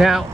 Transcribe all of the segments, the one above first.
Now,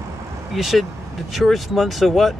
you said the tourist months are what?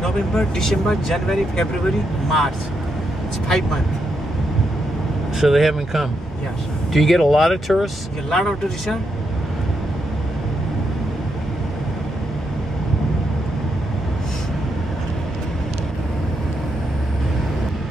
November, December, January, February, March. It's five months. So they haven't come. Yes. Do you get a lot of tourists? A lot of tourists. sir.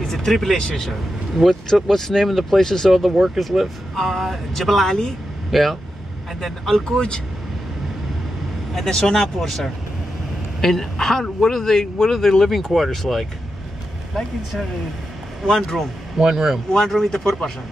It's a three places, sir. What What's the name of the places all the workers live? Uh, Jabal Ali, Yeah. and then Al Quoz, and then Sonapur, sir. And how? What are they? What are their living quarters like? Like it's uh, one room. One room. One room with the four person.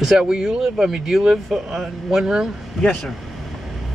Is that where you live? I mean, do you live on one room? Yes, sir.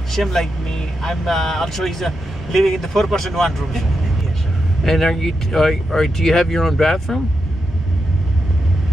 Same like me. I'm uh, also is uh, living in the four person one room. Sir. yes, sir. And are you? Are, are do you have your own bathroom?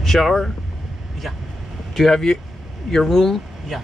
Shower? Yeah, Do you have your your room yeah,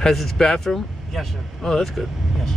has its bathroom? yes, sir. Oh, that's good. Yes.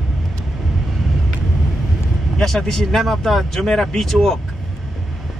Yes, sir. This is name of the Jumeirah Beach Walk.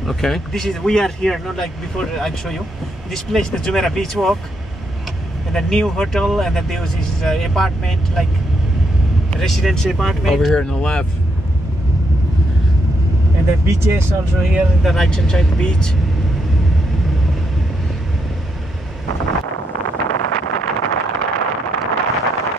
Okay. This is we are here, not like before. I'll show you. This place, the Jumeirah Beach Walk, and the new hotel, and then there was this uh, apartment, like residence apartment, Over here on the left. and the beaches also here in the right hand side beach.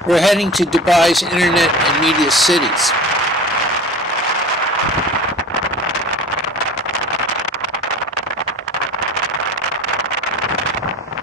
We're heading to Dubai's internet and media cities.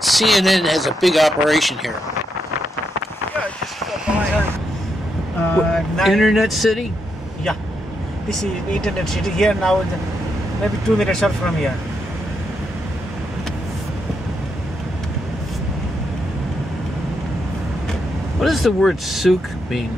CNN has a big operation here. Uh, Internet city? Yeah, this is internet city here now. Maybe two minutes out from here. What does the word souk mean?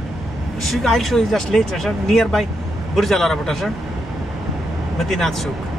Souk actually is just later, sir. Nearby Burj Al Arab, sir. Madinat Souk.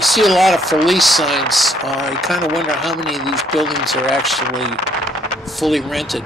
You see a lot of for lease signs. Uh, I kind of wonder how many of these buildings are actually fully rented.